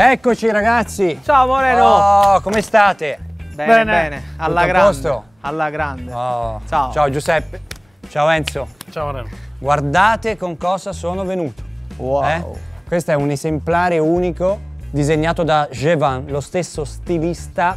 Eccoci ragazzi! Ciao Moreno! Oh, come state? Bene, bene, bene. alla Tutto grande. posto? Alla grande. Oh, Ciao. Ciao Giuseppe. Ciao Enzo. Ciao Moreno. Guardate con cosa sono venuto. Wow. eh? Questo è un esemplare unico disegnato da Jevan, lo stesso stilista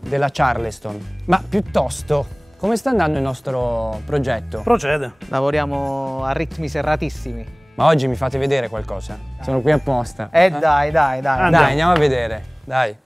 della Charleston. Ma piuttosto, come sta andando il nostro progetto? Procede. Lavoriamo a ritmi serratissimi. Ma oggi mi fate vedere qualcosa? Sono qui apposta. Eh, dai, dai, dai. Andiamo. Dai, andiamo a vedere. Dai.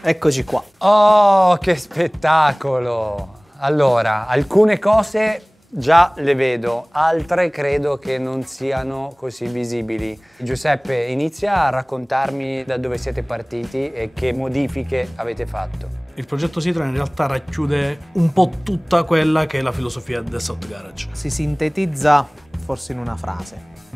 Eccoci qua. Oh, che spettacolo! Allora, alcune cose già le vedo, altre credo che non siano così visibili. Giuseppe, inizia a raccontarmi da dove siete partiti e che modifiche avete fatto. Il progetto Citroen in realtà racchiude un po' tutta quella che è la filosofia del South Garage. Si sintetizza forse in una frase.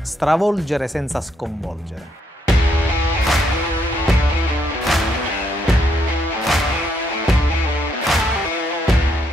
Stravolgere senza sconvolgere.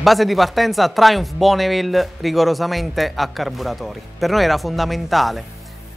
Base di partenza Triumph Bonneville rigorosamente a carburatori. Per noi era fondamentale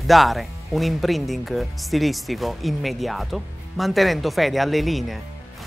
dare un imprinting stilistico immediato, mantenendo fede alle linee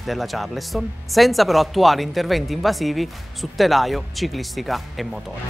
della Charleston, senza però attuare interventi invasivi su telaio, ciclistica e motore.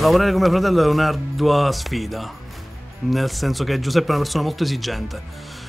Lavorare come fratello è un'ardua sfida, nel senso che Giuseppe è una persona molto esigente,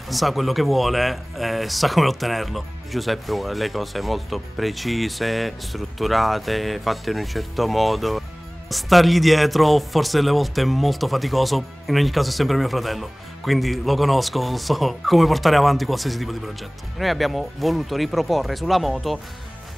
sa quello che vuole e sa come ottenerlo. Giuseppe vuole le cose molto precise, strutturate, fatte in un certo modo. Stargli dietro forse delle volte è molto faticoso, in ogni caso è sempre mio fratello, quindi lo conosco, so come portare avanti qualsiasi tipo di progetto. Noi abbiamo voluto riproporre sulla moto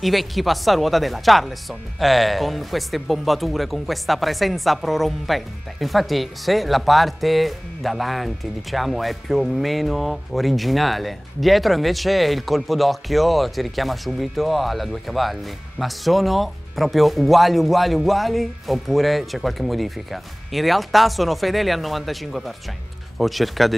i vecchi passaruota della Charleston, Eh. con queste bombature, con questa presenza prorompente. Infatti, se la parte davanti, diciamo, è più o meno originale, dietro invece il colpo d'occhio ti richiama subito alla due cavalli. Ma sono proprio uguali, uguali, uguali oppure c'è qualche modifica? In realtà sono fedeli al 95%. Ho cercato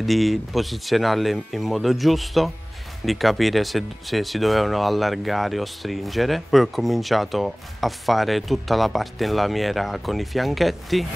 di posizionarle in modo giusto, di capire se, se si dovevano allargare o stringere. Poi ho cominciato a fare tutta la parte in lamiera con i fianchetti.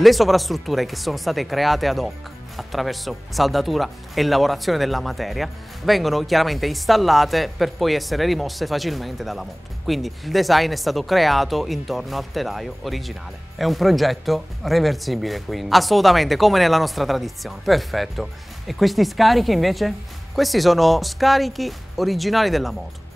Le sovrastrutture che sono state create ad hoc attraverso saldatura e lavorazione della materia vengono chiaramente installate per poi essere rimosse facilmente dalla moto. Quindi il design è stato creato intorno al telaio originale. È un progetto reversibile quindi. Assolutamente, come nella nostra tradizione. Perfetto. E questi scarichi invece? Questi sono scarichi originali della moto.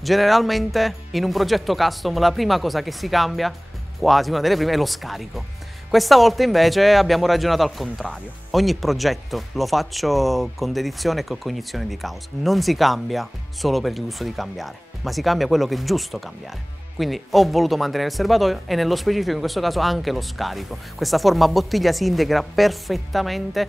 Generalmente in un progetto custom la prima cosa che si cambia, quasi una delle prime, è lo scarico. Questa volta invece abbiamo ragionato al contrario. Ogni progetto lo faccio con dedizione e con cognizione di causa. Non si cambia solo per il gusto di cambiare, ma si cambia quello che è giusto cambiare. Quindi ho voluto mantenere il serbatoio e nello specifico in questo caso anche lo scarico. Questa forma a bottiglia si integra perfettamente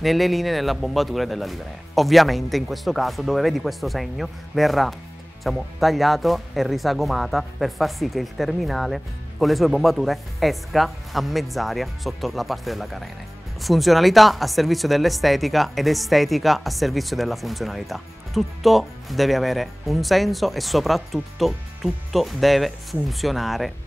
nelle linee nella bombatura della livrea. Ovviamente in questo caso dove vedi questo segno verrà diciamo, tagliato e risagomata per far sì che il terminale con le sue bombature esca a mezz'aria sotto la parte della carena. Funzionalità a servizio dell'estetica ed estetica a servizio della funzionalità. Tutto deve avere un senso e soprattutto tutto deve funzionare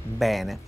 bene.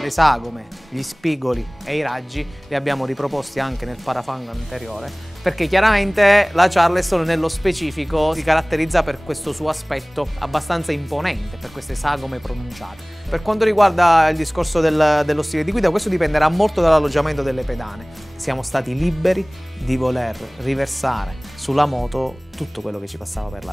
Le sagome, gli spigoli e i raggi li abbiamo riproposti anche nel parafango anteriore perché chiaramente la Charleston nello specifico si caratterizza per questo suo aspetto abbastanza imponente, per queste sagome pronunciate. Per quanto riguarda il discorso del- dello stile di guida, questo dipenderà molto dall'alloggiamento delle pedane. Siamo stati liberi di voler riversare sulla moto tutto quello che ci passava per la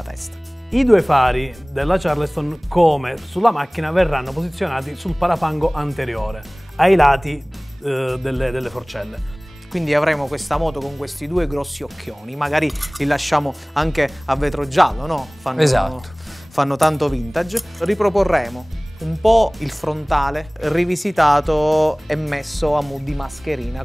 testa. I due fari della Charleston, come sulla macchina, verranno posizionati sul parafango anteriore, ai lati eh, delle, delle forcelle. Quindi avremo questa moto con questi due grossi occhioni, magari li lasciamo anche a vetro giallo, no? Fanno, Esatto. fanno tanto vintage. Riproporremo un po' il frontale rivisitato e messo a mo' di mascherina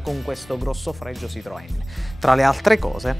con questo grosso fregio Citroën. Tra le altre cose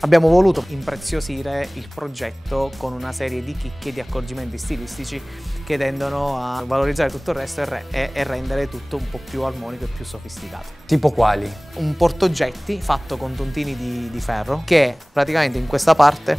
Abbiamo voluto impreziosire il progetto con una serie di chicche di accorgimenti stilistici che tendono a valorizzare tutto il resto e, e- rendere tutto un po' più armonico e più sofisticato. Tipo quali? Un portoggetti fatto con tontini di, di ferro che praticamente in questa parte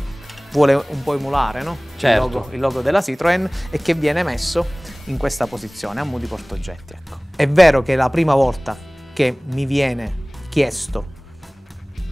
vuole un po' emulare no? Certo. il, logo, il logo della Citroen e che viene messo in questa posizione a mo' di portoggetti. Ecco. È vero che è la prima volta che mi viene chiesto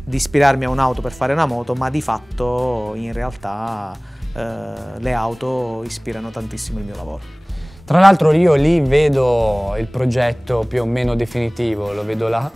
di ispirarmi a un'auto per fare una moto, ma di fatto in realtà eh, le auto ispirano tantissimo il mio lavoro. Tra l'altro io lì vedo il progetto più o meno definitivo, lo vedo là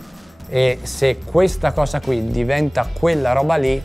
e se questa cosa qui diventa quella roba lì,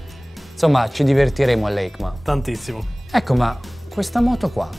insomma ci divertiremo all'EICMA. Tantissimo. Ecco, ma questa moto qua,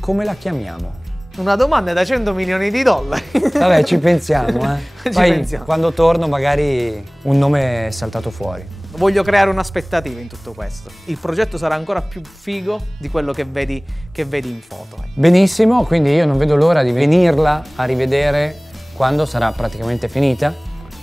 come la chiamiamo? Una domanda da 100 milioni di dollari. Vabbè, ci pensiamo, eh. Ci Poi pensiamo. quando torno magari un nome è saltato fuori. Voglio creare un'aspettativa in tutto questo. Il progetto sarà ancora più figo di quello che vedi, che vedi in foto. ecco. Benissimo, quindi io non vedo l'ora di venirla a rivedere quando sarà praticamente finita.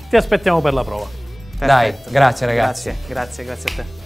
Ti aspettiamo per la prova. Dai, Perfetto. grazie ragazzi. Grazie, grazie, grazie a te.